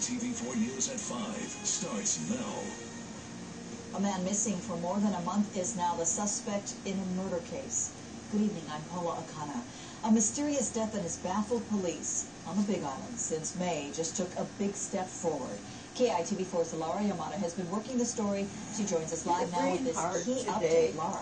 KITV4 News at 5 starts now. A man missing for more than a month is now the suspect in a murder case. Good evening, I'm Paula Akana. A mysterious death that has baffled police on the Big Island since May just took a big step forward. KITV4's Lara Yamada has been working the story. She joins us live now with this key today. update. Lara.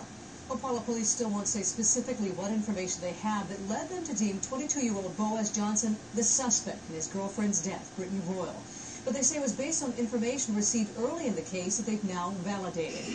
Paula, police still won't say specifically what information they have that led them to deem 22-year-old Boaz Johnson the suspect in his girlfriend's death, Brittany Royal. But they say it was based on information received early in the case that they've now validated.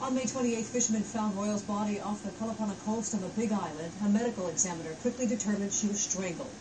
On May 28th, fishermen found Royal's body off the Kalapana coast on the Big Island. A medical examiner quickly determined she was strangled.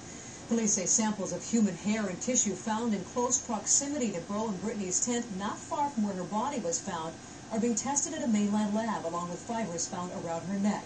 Police say samples of human hair and tissue found in close proximity to Bo and Brittany's tent, not far from where her body was found, are being tested at a mainland lab along with fibers found around her neck.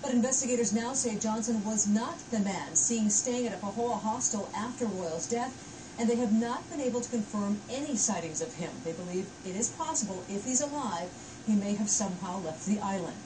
But investigators now say Johnson was not the man seen staying at a Pahoa hostel after Royal's death, and they have not been able to confirm any sightings of him. They believe it is possible, if he's alive, he may have somehow left the island.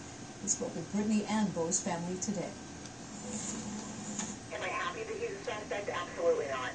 We spoke with Brittany and Bo's family today. Am I happy that he's a suspect? Absolutely not.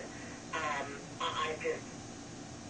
Um, I, I'm just,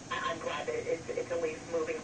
I, I'm glad that it's, it's at least moving